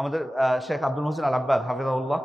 আমাদের শেখ আব্দুল হোসেন আল আব্বাদ হাফিজাউল্লাহ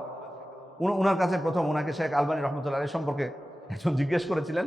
ওনার কাছে প্রথম ওনাকে শেখ আলবানী রহমতুল্লাহ আলী সম্পর্কে একজন জিজ্ঞেস করেছিলেন।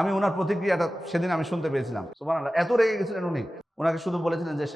আমি ওনার প্রতিক্রিয়াটা সেদিন আমি শুনতে পেয়েছিলাম। সুবহানাল্লাহ, এত রেগে গেছিলেন উনি। ওনাকে শুধু বলেছিলেন যে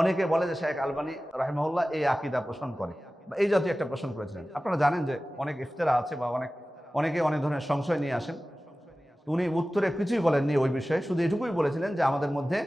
অনেকে বলে যে শেখ আলবানী রাহিমাহুল্লাহ এই আকিদা পোষণ করে। বা এই জাতীয় একটা পোষণ করেছিলেন। আপনারা জানেন যে অনেক ইফতেরা আছে বা অনেক অনেকে অনেক ধরনের সংশয় নিয়ে আসেন। উনি উত্তরে কিছুই বলেননি ওই বিষয়ে। শুধু এটুকুই বলেছিলেন যে আমাদের মধ্যে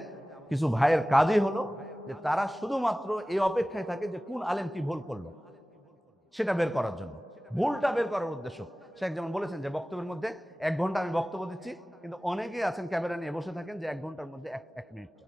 কিছু ভাইয়ের কাজই হলো। যে তারা শুধুমাত্র এই অপেক্ষায় থাকে যে কোন আলেম কি ভুল করল। সেটা বের করার জন্য। ভুলটা বের করার উদ্দেশ্য। শেখ যেমন বলেছেন যে বক্তব্যের মধ্যে এক ঘণ্টা আমি বক্তব্য দিচ্ছি, কিন্তু অনেকেই আছেন ক্যামেরা নিয়ে বসে থাকেন যে এক ঘণ্টার মধ্যে এক এক মিনিটটা।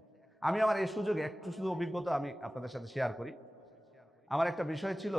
আমি আমার এই সুযোগে একটু শুধু অভিজ্ঞতা আমি আপনাদের সাথে শেয়ার করি। আমার একটা বিষয় ছিল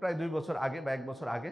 প্রায় দুই বছর আগে বা এক বছর আগে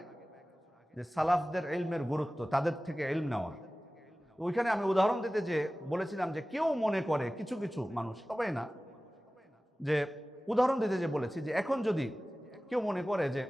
যে সালাফদের এলমের গুরুত্ব, তাদের থেকে এলম নেওয়া তো ওইখানে আমি উদাহরণ দিতে যে বলেছিলাম যে কেউ মনে করে, কিছু কিছু মানুষ সবাই না যে উদাহরণ দিতে যে বলেছি, যে এখন যদি কেউ মনে করে যে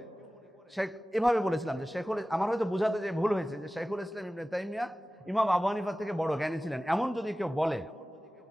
শেখ, এভাবে বলেছিলাম যে শেখুল, আমার হয়তো বোঝাতে যে ভুল হয়েছে, যে শেখুল ইসলাম ইবনে তাইমিয়া ইমাম আবু হানিফার থেকে বড় জ্ঞানী ছিলেন। এমন যদি কেউ বলে,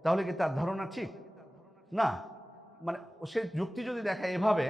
তাহলে কি তার ধারণা ঠিক? না। মানে সে যুক্তি যদি দেখায় এভাবে,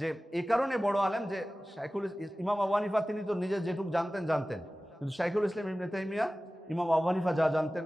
যে এ কারণে বড় আলেম যে শাইখুল ইমাম আবু হানিফা, তিনি তো নিজে যেটুক জানতেন জানতেন। কিন্তু শাইখুল ইসলাম ইবনে তাইমিয়া, ইমাম আবু হানিফা যা জানতেন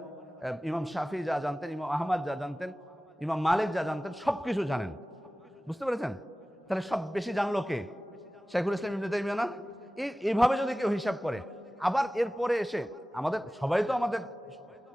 ইমাম শাফি যা জানতেন, ইমাম আহমদ যা জানতেন ইমাম মালিক যা জানতেন সব কিছু জানেন। বুঝতে পেরেছেন? তাহলে সব বেশি জানলো কে? শেখুল ইসলাম ইবনে তাইমিয়া না? এই এইভাবে যদি কেউ হিসাব করে, আবার এরপরে এসে, আমাদের, সবাই তো আমাদের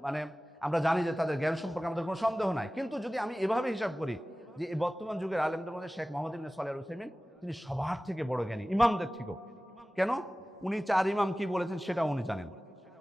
মানে আমরা জানি যে তাদের জ্ঞান সম্পর্কে আমাদের কোনো সন্দেহ নাই। কিন্তু যদি আমি এভাবে হিসাব করি, যে এই বর্তমান যুগের আলেমদের মধ্যে শেখ মোহাম্মদ ইবনে সালেহ হুসেমিন তিনি সবার থেকে বড় জ্ঞানী, ইমামদের থেকেও। কেন? উনি চার ইমাম কি বলেছেন সেটাও উনি জানেন।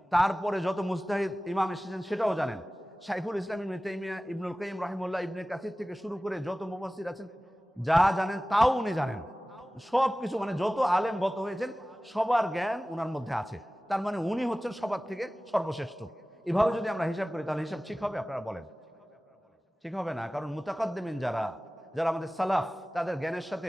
তারপরে যত মুস্তাহিদ ইমাম এসেছেন সেটাও জানেন। শাইখুল ইসলাম ইবনে তাইমিয়া, ইবনুল কাইম রাহিমুল্লাহ ইবনে কাসির থেকে শুরু করে যত মুফাসসির আছেন, যা জানেন তাও উনি জানেন। সব কিছু মানে যত আলেম গত হয়েছেন, সবার জ্ঞান ওনার মধ্যে আছে। তার মানে উনি হচ্ছেন সবার থেকে সর্বশ্রেষ্ঠ। এভাবে যদি আমরা হিসাব করি, তাহলে হিসাব ঠিক হবে, আপনারা বলেন? ঠিক হবে না, কারণ মুতাকাদ্দিমিন যারা যারা আমাদের সালাফ, তাদের জ্ঞানের সাথে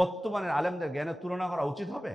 বর্তমানের আলেমদের জ্ঞানের তুলনা করা উচিত হবে?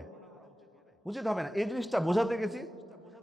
উচিত হবে না। এই জিনিসটা বোঝাতে গেছি,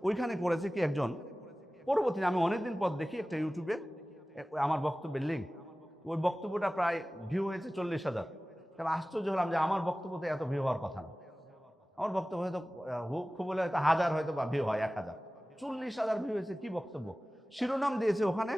ওইখানে করেছে কি একজন পরবর্তী আমি অনেকদিন পর দেখি একটা ইউটিউবে, আমার বক্তব্যের লিঙ্ক ওই বক্তব্যটা প্রায় ভিউ হয়েছে চল্লিশ হাজার। তবে আশ্চর্য হলাম যে আমার বক্তব্যতে এত ভিউ হওয়ার কথা না। আমার বক্তব্য হয়তো খুব হলে হয়তো হাজার হয়তো বা ভিউ হয়, এক হাজার। চল্লিশ হাজার ভিউ হয়েছে, কি বক্তব্য? শিরোনাম দিয়েছে ওখানে।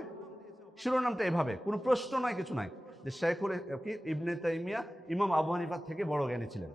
শিরোনামটা এভাবে, কোনো প্রশ্ন নয় কিছু নাই। যে শেখুল কি, ইবনে তাইমিয়া, ইমাম আবু হানিফার থেকে বড় জ্ঞানী ছিলেন।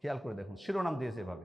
খেয়াল করে দেখুন, শিরোনাম দিয়েছে এভাবে।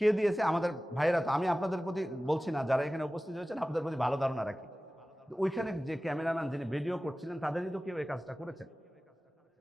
কে দিয়েছে? আমাদের ভাইরা তো। আমি আপনাদের প্রতি বলছি না, যারা এখানে উপস্থিত হয়েছেন, আপনাদের প্রতি ভালো ধারণা রাখি। ওইখানে যে ক্যামেরাম্যান যিনি ভিডিও করছিলেন, তাদেরই তো কেউ এই কাজটা করেছেন।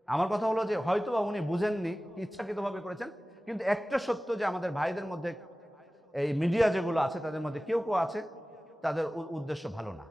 আমার কথা হলো যে হয়তো বা উনি বুঝেননি, ইচ্ছাকৃতভাবে করেছেন, কিন্তু একটা সত্য যে, আমাদের ভাইদের মধ্যে এই মিডিয়া যেগুলো আছে, তাদের মধ্যে কেউ কেউ আছে, তাদের উদ্দেশ্য ভালো না,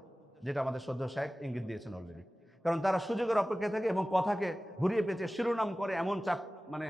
যেটা আমাদের সদ্য সাহেব ইঙ্গিত দিয়েছেন অলরেডি কারণ তারা সুযোগের অপেক্ষায় থাকে এবং কথাকে ঘুরিয়ে পেঁচে শিরোনাম করে এমন চাপ মানে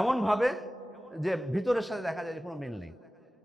এমনভাবে যে ভিতরের সাথে দেখা যায় যে কোনো মিল নেই।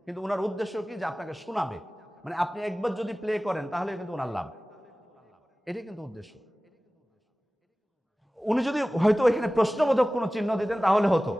কিন্তু ওনার উদ্দেশ্য কি যে আপনাকে শোনাবে? মানে আপনি একবার যদি প্লে করেন, তাহলে কিন্তু ওনার লাভ। এটাই কিন্তু উদ্দেশ্য। উনি যদি হয়তো এখানে প্রশ্নবোধক কোনো চিহ্ন দিতেন, তাহলে হতো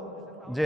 যে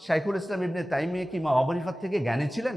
শাইখুল ইসলাম ইবনে তাইমিয়া কি মা অবনিফার থেকে জ্ঞানী ছিলেন?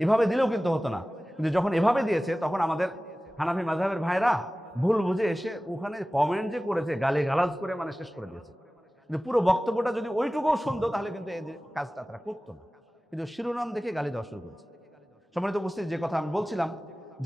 এভাবে দিলেও কিন্তু হতো না। কিন্তু যখন এভাবে দিয়েছে, তখন আমাদের হানাফি মাঝহাবের ভাইরা ভুল বুঝে এসে ওখানে কমেন্ট যে করেছে গালে গালাজ করে মানে শেষ করে দিয়েছে। কিন্তু পুরো বক্তব্যটা যদি ওইটুকুও শুনতো, তাহলে কিন্তু এই কাজটা তারা করতো না। কিন্তু শিরোনাম দেখে গালি দেওয়া শুরু করেছে। সম্মানিত উপস্থিত, যে কথা আমি বলছিলাম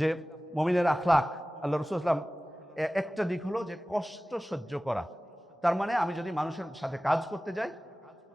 যে মমিনের আখলাক, আল্লাহ রসুল ইসলাম একটা দিক হলো যে কষ্ট সহ্য করা। তার মানে আমি যদি মানুষের সাথে কাজ করতে যাই,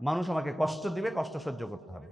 মানুষ আমাকে কষ্ট দিবে, কষ্ট সহ্য করতে হবে।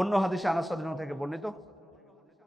অন্য হাদিসে আনাস থেকে বর্ণিত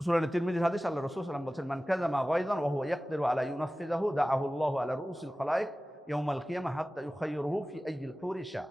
সুরানে তিরমিজির হাদিস, আল্লাহ রসুল সাল্লাম বলছেন, মান কাযামা গায়দান ওয়া হুয়া ইয়াকদিরু আলা ইউনাফিযাহু দাআহু আল্লাহু আলা রুউসিল খালাইক ইয়াউমাল কিয়ামা হাত্তা ইউখাইয়িরুহু ফি আইয়িল হুরি শা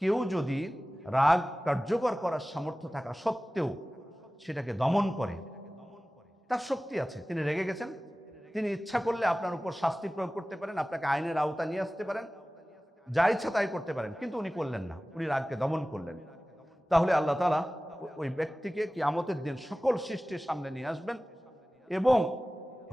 কেউ যদি রাগ কার্যকর করার সামর্থ্য থাকা সত্ত্বেও সেটাকে দমন করে, তার শক্তি আছে। তিনি রেগে গেছেন। তিনি ইচ্ছা করলে আপনার উপর শাস্তি প্রয়োগ করতে পারেন, আপনাকে আইনের আওতা নিয়ে আসতে পারেন, যা ইচ্ছা তাই করতে পারেন, কিন্তু উনি করলেন না। উনি রাগকে দমন করলেন। তাহলে আল্লাহ তালা ওই ব্যক্তিকে কিয়ামতের দিন সকল সৃষ্টির সামনে নিয়ে আসবেন এবং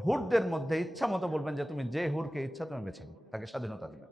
হুরদের মধ্যে ইচ্ছা মতো বলবেন যে তুমি যে হুরকে ইচ্ছা তুমি বেছে তাকে স্বাধীনতা দিবেন।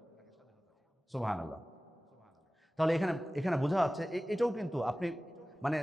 সুবাহান আল্লাহ তাহলে এখানে এখানে বোঝা যাচ্ছে এটাও কিন্তু আপনি মানে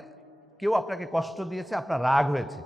কেউ আপনাকে কষ্ট দিয়েছে, আপনার রাগ হয়েছে।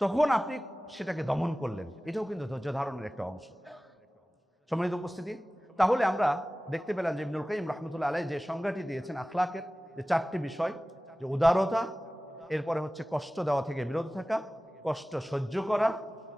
তখন আপনি সেটাকে দমন করলেন। এটাও কিন্তু ধৈর্য ধারণের একটা অংশ। সম্মানিত উপস্থিতি, তাহলে আমরা দেখতে পেলাম যে ইবনুল কাইম রহমতুল্লাহ আলাই যে সংজ্ঞাটি দিয়েছেন আখলাকের, যে চারটি বিষয়, যে উদারতা, এরপরে হচ্ছে কষ্ট দেওয়া থেকে বিরত থাকা কষ্ট সহ্য করা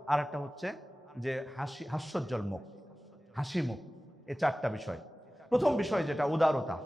আর একটা হচ্ছে যে হাসি, হাস্যোজ্জ্বল মুখ, হাসি মুখ, এ চারটা বিষয়। প্রথম বিষয় যেটা, উদারতা,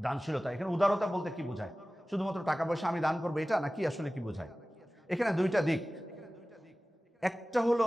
দানশীলতা। এখানে উদারতা বলতে কি বোঝায়? শুধুমাত্র টাকা পয়সা আমি দান করব, এটা নাকি আসলে কি বোঝায়? এখানে দুইটা দিক। একটা হলো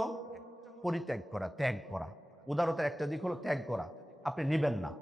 পরিত্যাগ করা, ত্যাগ করা। উদারতার একটা দিক হলো ত্যাগ করা। আপনি নিবেন না।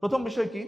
প্রথম বিষয় কি?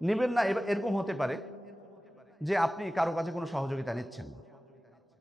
নিবেন না এরকম হতে পারে যে আপনি কারও কাছে কোনো সহযোগিতা নিচ্ছেন না।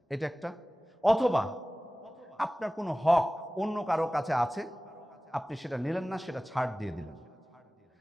এটা একটা। অথবা আপনার কোনো হক অন্য কারও কাছে আছে, আপনি সেটা নিলেন না, সেটা ছাড় দিয়ে দিলেন।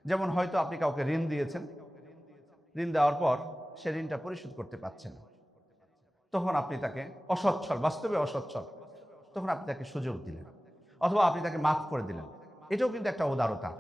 যেমন হয়তো আপনি কাউকে ঋণ দিয়েছেন। ঋণ দেওয়ার পর সে ঋণটা পরিশোধ করতে পারছেন না। তখন আপনি তাকে অসচ্ছল, বাস্তবে অসচ্ছল, তখন আপনি তাকে সুযোগ দিলেন। অথবা আপনি তাকে মাফ করে দিলেন। এটাও কিন্তু একটা উদারতা।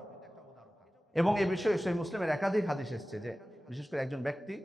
এবং এই বিষয়ে সেই মুসলিমের একাধিক হাদিস এসছে যে, বিশেষ করে একজন ব্যক্তি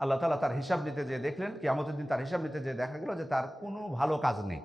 আল্লাহ তালা তার হিসাব নিতে যে দেখলেন কি আমাদের দিন তার হিসাব নিতে যে দেখা গেল যে তার কোনো ভালো কাজ নেই।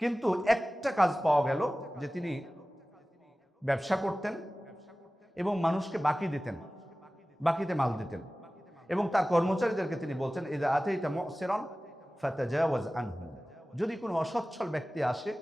কিন্তু একটা কাজ পাওয়া গেল যে তিনি ব্যবসা করতেন এবং মানুষকে বাকি দিতেন, বাকিতে মাল দিতেন এবং তার কর্মচারীদেরকে তিনি বলছেন এই আতেইতা সেরন ফাতাজাওয়াজ আনহু। যদি কোনো অসচ্ছল ব্যক্তি আসে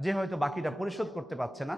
যে হয়তো বাকিটা পরিশোধ করতে পারছে না,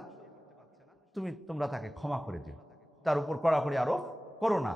তুমি, তোমরা তাকে ক্ষমা করে দিও। তার উপর কড়াকড়ি আরও করো না।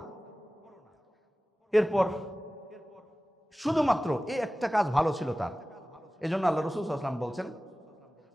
এরপর শুধুমাত্র এই একটা কাজ ভালো ছিল তার। এজন্য আল্লাহ রসুল আসলাম বলছেন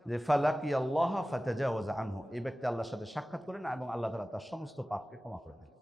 যে ফালাকি আল্লাহ ফাতাজাওয়াজ আনহু। এই ব্যক্তি আল্লাহর সাথে সাক্ষাৎ করে না এবং আল্লাহ তালা তার সমস্ত পাপকে ক্ষমা করে দিলেন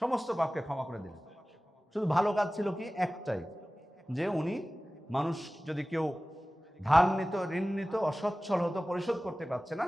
সমস্ত পাপকে ক্ষমা করে দিলেন শুধু ভালো কাজ ছিল কি? একটাই, যে উনি মানুষ যদি কেউ ধার নিত ঋণ নিত অসচ্ছল হতো, পরিশোধ করতে পারছে না,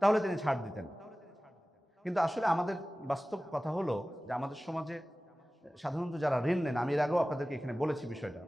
তাহলে তিনি ছাড় দিতেন। কিন্তু আসলে আমাদের বাস্তব কথা হলো যে, আমাদের সমাজে সাধারণত যারা ঋণ নেন, আমি এর আগেও আপনাদেরকে এখানে বলেছি বিষয়টা।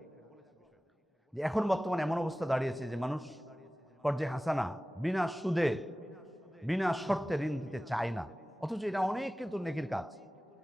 যে এখন বর্তমানে এমন অবস্থা দাঁড়িয়েছে যে মানুষ পর্যায়ে হাসানা বিনা সুদে, বিনা শর্তে ঋণ দিতে চায় না। অথচ এটা অনেক কিন্তু নেকির কাজ।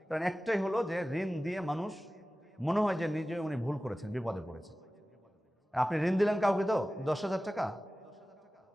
কারণ একটাই হলো যে ঋণ দিয়ে মানুষ মনে হয় যে নিজে উনি ভুল করেছেন, বিপদে পড়েছেন। আপনি ঋণ দিলেন কাউকে তো? দশ হাজার টাকা?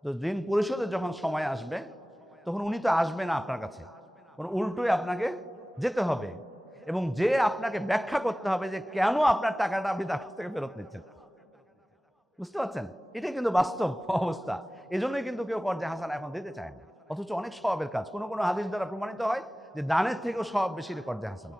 তো ঋণ পরিশোধের যখন সময় আসবে, তখন উনি তো আসবে না আপনার কাছে। উল্টোই আপনাকে যেতে হবে। এবং যে আপনাকে ব্যাখ্যা করতে হবে যে কেন আপনার টাকাটা আপনি তার কাছ থেকে ফেরত নিচ্ছেন। বুঝতে পারছেন? এটাই কিন্তু বাস্তব অবস্থা। এজন্যই কিন্তু কেউ কর্জে হাসান এখন দিতে চায় না। অথচ অনেক স্বভাবের কাজ। কোনো কোনো হাদিস দ্বারা প্রমাণিত হয় যে দানের থেকেও সব বেশি কর্জে হাসানা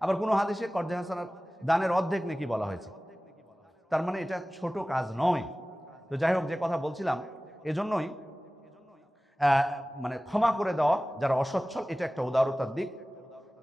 আবার কোনো হাদিসে কর্জে হাসানার দানের অর্ধেক নাকি বলা হয়েছে। তার মানে এটা ছোট কাজ নয়। তো যাই হোক, যে কথা বলছিলাম, এজন্যই মানে ক্ষমা করে দেওয়া যারা অসচ্ছল, এটা একটা উদারতার দিক।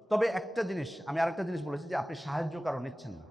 তবে একটা জিনিস, আমি আরেকটা জিনিস বলেছি যে আপনি সাহায্য কারও নিচ্ছেন না।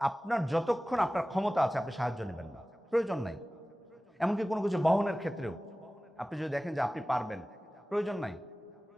আপনার যতক্ষণ আপনার ক্ষমতা আছে, আপনি সাহায্য নেবেন না। প্রয়োজন নাই। এমনকি কোনো কিছু বহনের ক্ষেত্রেও। আপনি যদি দেখেন যে আপনি পারবেন, প্রয়োজন নাই।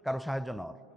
কারও সাহায্য নেওয়ার।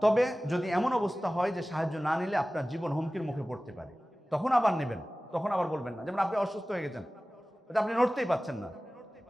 তবে যদি এমন অবস্থা হয় যে সাহায্য না নিলে আপনার জীবন হুমকির মুখে পড়তে পারে। তখন আবার নেবেন, তখন আবার বলবেন না। যেমন আপনি অসুস্থ হয়ে গেছেন। আপনি নড়তেই পাচ্ছেন না।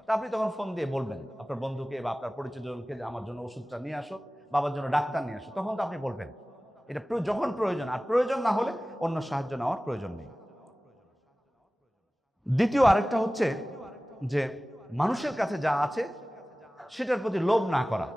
তা আপনি তখন ফোন দিয়ে বলবেন। আপনার বন্ধুকে বা আপনার পরিচিতজনকে যে আমার জন্য ওষুধটা নিয়ে আসো বাবার জন্য ডাক্তার নিয়ে আসো, তখন তো আপনি বলবেন। এটা যখন প্রয়োজন, আর প্রয়োজন না হলে অন্য সাহায্য নেওয়ার প্রয়োজন নেই। দ্বিতীয় আরেকটা হচ্ছে যে মানুষের কাছে যা আছে, সেটার প্রতি লোভ না করা।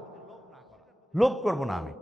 লোভ করব না আমি।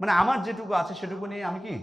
মানে আমার যেটুকু আছে সেটুকু নিয়ে আমি কি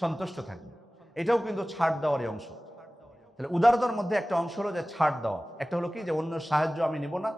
সন্তুষ্ট থাকব? এটাও কিন্তু ছাড় দেওয়ারই অংশ। তাহলে উদারতার মধ্যে একটা অংশ হলো যে ছাড় দেওয়া। একটা হলো কি? যে অন্য সাহায্য আমি নিব না,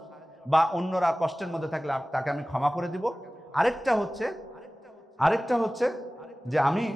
বা অন্যরা কষ্টের মধ্যে থাকলে তাকে আমি ক্ষমা করে দিব। আরেকটা হচ্ছে আরেকটা হচ্ছে যে আমি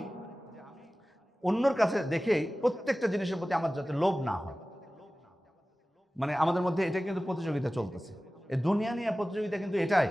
অন্যর কাছে দেখেই প্রত্যেকটা জিনিসের প্রতি আমার যাতে লোভ না হয়। মানে আমাদের মধ্যে এটা কিন্তু প্রতিযোগিতা চলতেছে। এই দুনিয়া নিয়ে প্রতিযোগিতা কিন্তু এটাই।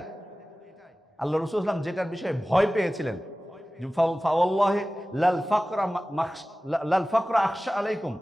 আল্লাহ রসুল ইসলাম যেটার বিষয়ে ভয় পেয়েছিলেন লাল ফাকরা লাল ফাকরা আকশা আলাইকুম।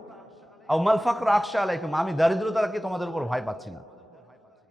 আও মাল ফাকরা আকশা আলাইকুম, আমি দারিদ্রতাকে তোমাদের উপর ভয় পাচ্ছি না?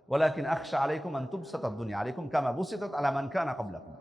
ওয়ালাকিন আকশা আলাইকুম আন তুবসাতাদ আলাইকুম কামা বুসিতাত আলা মান কানা ক্বাবলাকুম।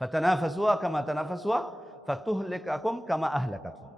ফাতানাফাসুয়া কামা তানাফাসুয়া, ফাতুহলিকাকুম কামা আহলাকাতুম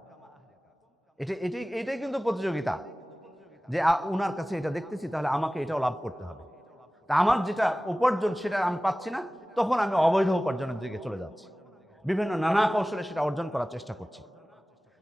এটা এটাই এটাই কিন্তু প্রতিযোগিতা। যে উনার কাছে এটা দেখতেছি, তাহলে আমাকে এটাও লাভ করতে হবে। তা আমার যেটা উপার্জন সেটা আমি পাচ্ছি না, তখন আমি অবৈধ উপার্জনের দিকে চলে যাচ্ছি। বিভিন্ন নানা কৌশলে সেটা অর্জন করার চেষ্টা করছি।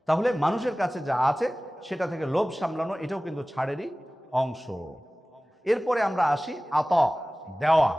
তাহলে মানুষের কাছে যা আছে সেটা থেকে লোভ সামলানো, এটাও কিন্তু ছাড়েরই অংশ। এরপরে আমরা আসি আত, দেওয়া।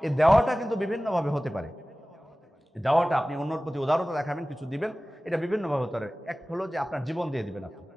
এই দেওয়াটা কিন্তু বিভিন্নভাবে হতে পারে। দেওয়াটা আপনি অন্যর প্রতি উদারতা দেখাবেন, কিছু দিবেন, এটা বিভিন্নভাবে হতে পারে। এক হলো যে আপনার জীবন দিয়ে দিবেন আপনি।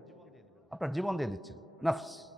আপনার জীবন দিয়ে দিচ্ছেন, নফস।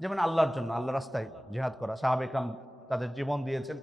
যেমন আল্লাহর জন্য আল্লাহ রাস্তায় জেহাদ করা। সাহাবেকরাম তাদের জীবন দিয়েছেন।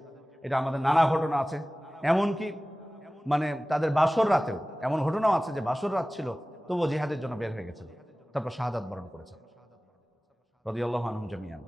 এটা আমাদের নানা ঘটনা আছে। এমনকি মানে তাদের বাসর রাতেও, এমন ঘটনাও আছে যে বাসর রাত ছিল, তবুও জেহাদের জন্য বের হয়ে গেছেন। তারপর শাহাদাত বরণ করেছেন। রদি আল্লাহ জামিয়ান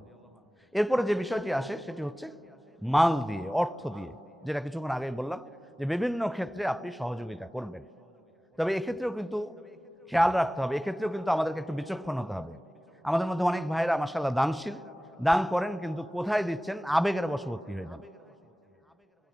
এরপরে যে বিষয়টি আসে, সেটি হচ্ছে মাল দিয়ে, অর্থ দিয়ে, যেটা কিছুক্ষণ আগেই বললাম যে বিভিন্ন ক্ষেত্রে আপনি সহযোগিতা করবেন। তবে এক্ষেত্রেও কিন্তু খেয়াল রাখতে হবে, এক্ষেত্রেও কিন্তু আমাদেরকে একটু বিচক্ষণ হতে হবে। আমাদের মধ্যে অনেক ভাইরা মাসাল্লাহ দানশীল, দান করেন কিন্তু কোথায় দিচ্ছেন? আবেগের বশবর্তী হয়ে যান।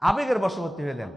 আবেগের বশবর্তী হয়ে দেন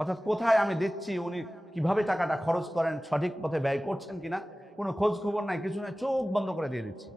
অর্থাৎ কোথায় আমি দিচ্ছি, উনি কীভাবে টাকাটা খরচ করেন, সঠিক পথে ব্যয় করছেন কিনা কোনো খোঁজ খবর নাই, কিছু নাই, চোখ বন্ধ করে দিয়ে দিচ্ছি।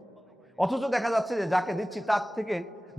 অথচ দেখা যাচ্ছে যে যাকে দিচ্ছি তার থেকে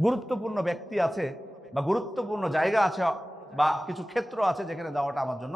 গুরুত্বপূর্ণ ব্যক্তি আছে বা গুরুত্বপূর্ণ জায়গা আছে বা কিছু ক্ষেত্র আছে যেখানে দেওয়াটা আমার জন্য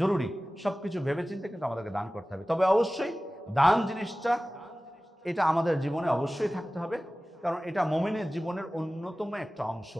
জরুরি। সব কিছু ভেবেচিন্তে কিন্তু আমাদেরকে দান করতে হবে। তবে অবশ্যই দান জিনিসটা, এটা আমাদের জীবনে অবশ্যই থাকতে হবে, কারণ এটা মমিনের জীবনের অন্যতম একটা অংশ।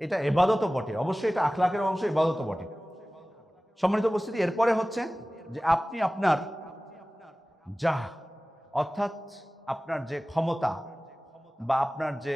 এটা এবাদত বটে। অবশ্যই এটা আখলাকের অংশ এবাদত বটে। সম্মানিত উপস্থিতি, এরপরে হচ্ছে যে আপনি আপনার যা অর্থাৎ আপনার যে ক্ষমতা বা আপনার যে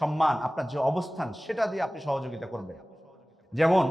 সম্মান, আপনার যে অবস্থান, সেটা দিয়ে আপনি সহযোগিতা করবেন। যেমন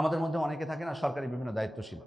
আমাদের মধ্যে অনেকে থাকে না, সরকারি বিভিন্ন দায়িত্বশীল।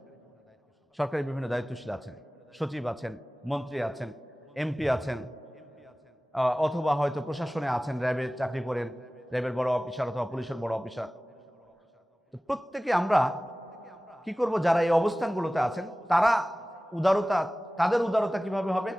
সরকারি বিভিন্ন দায়িত্বশীল আছেন। সচিব আছেন, মন্ত্রী আছেন, এমপি আছেন অথবা হয়তো প্রশাসনে আছেন র্যাবে চাকরি করেন, র্যাবের বড় অফিসার অথবা পুলিশের বড় অফিসার। তো প্রত্যেকে আমরা কি করব? যারা এই অবস্থানগুলোতে আছেন, তারা উদারতা, তাদের উদারতা কীভাবে হবে?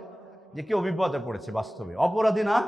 যে কেউ বিপদে পড়েছে বাস্তবে। অপরাধী না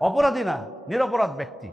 অপরাধী না, নিরপরাধ ব্যক্তি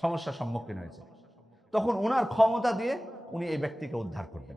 সমস্যার সম্মুখীন হয়েছে। তখন ওনার ক্ষমতা দিয়ে উনি এই ব্যক্তিকে উদ্ধার করবেন।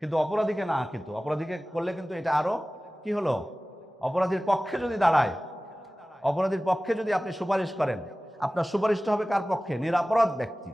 কিন্তু অপরাধীকে না, কিন্তু অপরাধীকে করলে কিন্তু এটা আরও কি হলো? অপরাধীর পক্ষে যদি দাঁড়ায়, অপরাধীর পক্ষে যদি আপনি সুপারিশ করেন, আপনার সুপারিশটা হবে কার পক্ষে? নিরাপরাধ ব্যক্তি।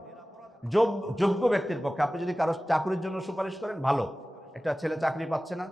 যোগ- যোগ্য ব্যক্তির পক্ষে। আপনি যদি কারও চাকরির জন্য সুপারিশ করেন, ভালো। একটা ছেলে চাকরি পাচ্ছে না,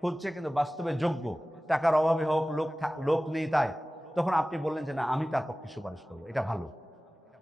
খুঁজছে কিন্তু বাস্তবে যোগ্য, টাকার অভাবে হোক, লোক লোক নেই তাই। তখন আপনি বললেন যে না, আমি তার পক্ষে সুপারিশ করব, এটা ভালো।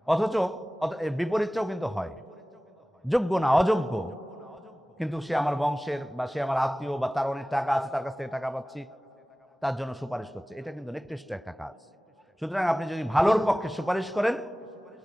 অথচ বিপরীতটাও কিন্তু হয়। যোগ্য না, অযোগ্য। কিন্তু সে আমার বংশের বা সে আমার আত্মীয় বা তার অনেক টাকা আছে, তার কাছ থেকে টাকা পাচ্ছি, তার জন্য সুপারিশ করছে। এটা কিন্তু নিকৃষ্ট একটা কাজ। সুতরাং আপনি যদি ভালোর পক্ষে সুপারিশ করেন,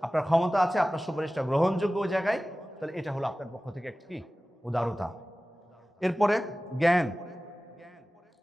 আপনার ক্ষমতা আছে, আপনার সুপারিশটা গ্রহণযোগ্য ওই জায়গায়, তাহলে এটা হলো আপনার পক্ষ থেকে একটি উদারতা। এরপরে জ্ঞান।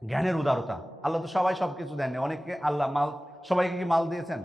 জ্ঞানের উদারতা। আল্লাহ তো সবাই সব কিছু দেননি। অনেকে আল্লাহ মাল, সবাইকে কি মাল দিয়েছেন?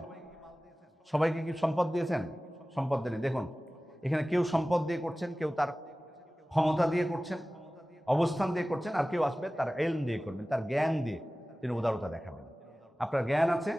সবাইকে কি সম্পদ দিয়েছেন? সম্পদ দেননি। দেখুন, এখানে কেউ সম্পদ দিয়ে করছেন, কেউ তার ক্ষমতা দিয়ে করছেন, অবস্থান দিয়ে করছেন, আর কেউ আসবে তার এলম দিয়ে করবেন, তার জ্ঞান দিয়ে তিনি উদারতা দেখাবেন। আপনার জ্ঞান আছে,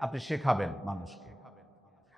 আপনি শেখাবেন মানুষকে।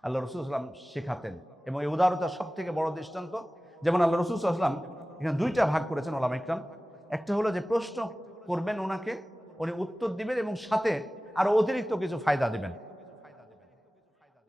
আল্লাহ রসুল শেখাতেন। এবং এই উদারতার সব থেকে বড় দৃষ্টান্ত, যেমন আল্লাহ রসুল আসলাম এখানে দুইটা ভাগ করেছেন ওলাম ইকরাম। একটা হলো যে প্রশ্ন করবেন ওনাকে, উনি উত্তর দিবেন এবং সাথে আরও অতিরিক্ত কিছু ফায়দা দিবেন।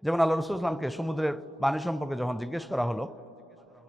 যেমন আল্লাহ রসুল আসলামকে সমুদ্রের পানি সম্পর্কে যখন জিজ্ঞেস করা হলো,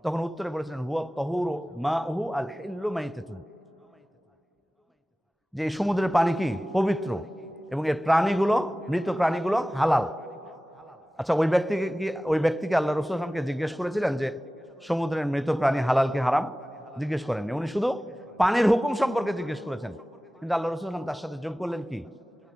তখন উত্তরে বলেছিলেন, হুয়া তহুর মা উহু আল হিল্লু মাইতেতুন যে এই সমুদ্রের পানি কি? পবিত্র। এবং এর প্রাণীগুলো, মৃত প্রাণীগুলো হালাল। আচ্ছা ওই ব্যক্তিকে কি, ওই ব্যক্তিকে আল্লাহ রসুল আসলামকে জিজ্ঞেস করেছিলেন যে, সমুদ্রের মৃত প্রাণী হালাল কি হারাম? জিজ্ঞেস করেননি। উনি শুধু পানির হুকুম সম্পর্কে জিজ্ঞেস করেছেন। কিন্তু আল্লাহ রসুল তার সাথে যোগ করলেন কি?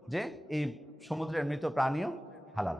যে এই সমুদ্রের মৃত প্রাণীও হালাল।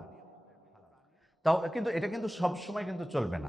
তাও কিন্তু এটা কিন্তু সব সময় কিন্তু চলবে না।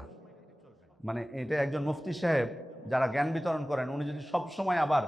মানে এটা একজন মুফতি সাহেব যারা জ্ঞান বিতরণ করেন, উনি যদি সব সময় আবার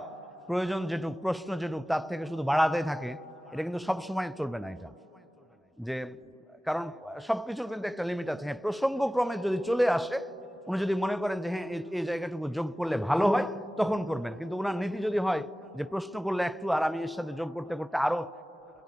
প্রয়োজন যেটুক, প্রশ্ন যেটুক তার থেকে শুধু বাড়াতেই থাকে, এটা কিন্তু সব সময় চলবে না এটা। যে কারণ সব কিছুর কিন্তু একটা লিমিট আছে। হ্যাঁ প্রসঙ্গক্রমে যদি চলে আসে উনি যদি মনে করেন যে হ্যাঁ এই- জায়গাটুকু যোগ করলে ভালো হয়, তখন করবেন। কিন্তু ওনার নীতি যদি হয় যে, প্রশ্ন করলে একটু আর আমি এর সাথে যোগ করতে করতে আরও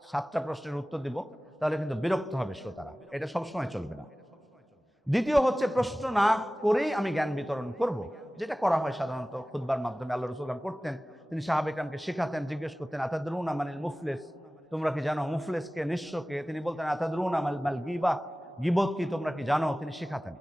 সাতটা প্রশ্নের উত্তর দিব, তাহলে কিন্তু বিরক্ত হবে শ্রোতারা। এটা সবসময় চলবে না। দ্বিতীয় হচ্ছে, প্রশ্ন না করেই আমি জ্ঞান বিতরণ করব, যেটা করা হয় সাধারণত খুদবার মাধ্যমে আল্লাহ রসুল্লাম করতেন। তিনি সাহাবেকরামকে শেখাতেন, জিজ্ঞেস করতেন, আতাদরুন আমানিল মুফলেস? তোমরা কি জানো মুফলেসকে নিঃস্বকে তিনি বলতেন, আতাদরুন আমাল মাল গিবা। গিবত কি তোমরা কি জানো? তিনি শেখাতেন।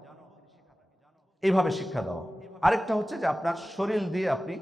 এইভাবে শিক্ষা দেওয়া আরেকটা হচ্ছে যে আপনার শরীর দিয়ে আপনি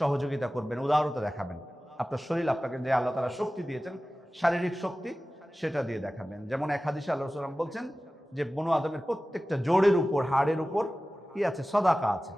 সহযোগিতা করবেন, উদারতা দেখাবেন। আপনার শরীর আপনাকে যে আল্লাহ তালা শক্তি দিয়েছেন, শারীরিক শক্তি, সেটা দিয়ে দেখাবেন। যেমন এক আল্লাহ সাল্লাম বলছেন যে বনু আদমের প্রত্যেকটা জোড়ের উপর, হাড়ের উপর কি আছে? সদাকা আছে।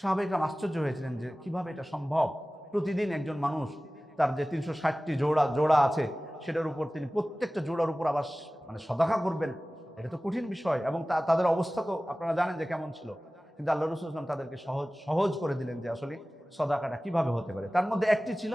সাহাবাহিকরাম আশ্চর্য হয়েছিলেন যে কীভাবে এটা সম্ভব? প্রতিদিন একজন মানুষ তার যে তিনশো ষাটটি জোড়া জোড়া আছে, সেটার উপর তিনি প্রত্যেকটা জোড়ার উপর আবার মানে সদাকা করবেন। এটা তো কঠিন বিষয় এবং তাদের অবস্থা তো আপনারা জানেন যে কেমন ছিল। কিন্তু আল্লাহ রসুল ইসলাম তাদেরকে সহজ সহজ করে দিলেন যে আসলে সদাকাটা কীভাবে হতে পারে। তার মধ্যে একটি ছিল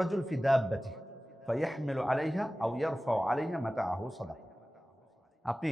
রজুল ফি সাদাকা। আপনি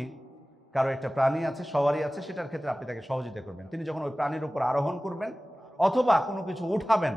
কারও একটা প্রাণী আছে সবারই আছে, সেটার ক্ষেত্রে আপনি তাকে সহযোগিতা করবেন। তিনি যখন ওই প্রাণীর উপর আরোহণ করবেন অথবা কোনো কিছু উঠাবেন,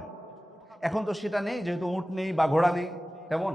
এখন তো সেটা নেই, যেহেতু উঠ নেই বা ঘোড়া নেই, তেমন?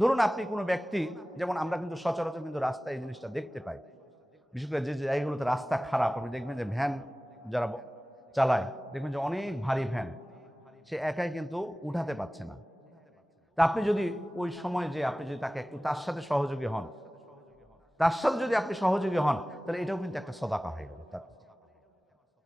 ধরুন আপনি কোনো ব্যক্তি, যেমন আমরা কিন্তু সচরাচর কিন্তু রাস্তায় এই জিনিসটা দেখতে পাই। বিশেষ করে যে জায়গাগুলোতে রাস্তা খারাপ, আপনি দেখবেন যে ভ্যান যারা চালায়, দেখবেন যে অনেক ভারী ভ্যান, সে একাই কিন্তু উঠাতে পারছে না। তা আপনি যদি ওই সময় যে আপনি যদি তাকে একটু তার সাথে সহযোগী হন, তার সাথে যদি আপনি সহযোগী হন, তাহলে এটাও কিন্তু একটা সদাকা হয়ে গেল তার।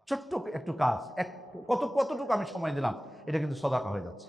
ছোট্ট একটু কাজ, এক, কত, কতটুকু আমি সময় দিলাম, এটা কিন্তু সদাকা হয়ে যাচ্ছে।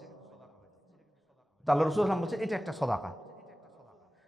তাহলে রসুল ইসলাম বলছে এটা একটা সদাকা।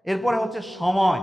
এরপরে হচ্ছে সময়।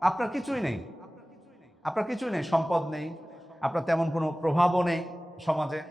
আপনার কিছুই নেই। আপনার কিছুই নেই। সম্পদ নেই। আপনার তেমন কোনো প্রভাবও নেই সমাজে।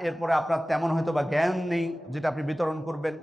এরপরে আপনার তেমন হয়তো বা জ্ঞান নেই যেটা আপনি বিতরণ করবেন।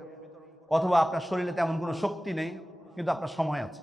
অথবা আপনার শরীরে তেমন কোনো শক্তি নেই, কিন্তু আপনার সময় আছে।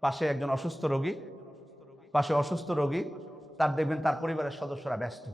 পাশে একজন অসুস্থ রোগী, পাশে অসুস্থ রোগী, তার দেখবেন তার পরিবারের সদস্যরা ব্যস্ত।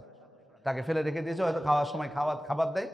তাকে ফেলে রেখে দিয়েছে, হয়তো খাওয়ার সময় খাওয়া, খাবার দেয়।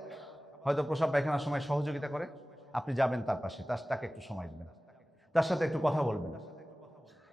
হয়তো প্রসাব পায়খানার সময় সহযোগিতা করে, আপনি যাবেন তার পাশে, তার তাকে একটু সময় দেবেন। তার সাথে একটু কথা বলবেন।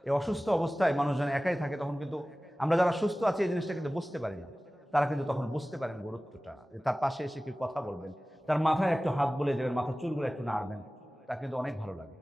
এই অসুস্থ অবস্থায় মানুষজন একাই থাকে, তখন কিন্তু আমরা যারা সুস্থ আছি এই জিনিসটা কিন্তু বুঝতে পারি না। তারা কিন্তু তখন বুঝতে পারেন গুরুত্বটা। যে তার পাশে এসে কেউ কথা বলবেন, তার মাথায় একটু হাত বলে দেবেন, মাথার চুলগুলো একটু নাড়বেন তা কিন্তু অনেক ভালো লাগে।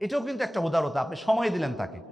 এটাও কিন্তু একটা উদারতা, আপনি সময় দিলেন তাকে।